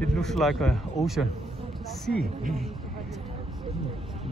It looks like an ocean, sea.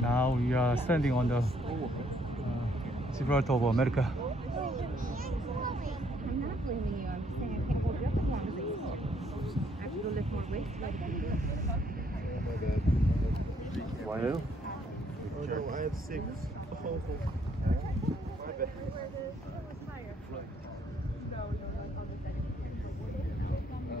Now we are standing on the uh, Gibraltar of America. I'm not blaming you. I'm just saying I can't hold you up as long as I used to. I have to go lift more weights. Why you? Oh no, I have six. Oh, my bad.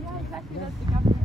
Yeah, exactly. That's the captain.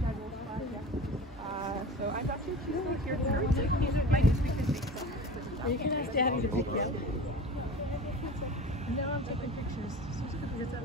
Yeah. Uh, so I'm Dr. Tuesday here at church. These are my just because You can ask Daddy to pick you up. And now I'm taking pictures. So I'm taking pictures at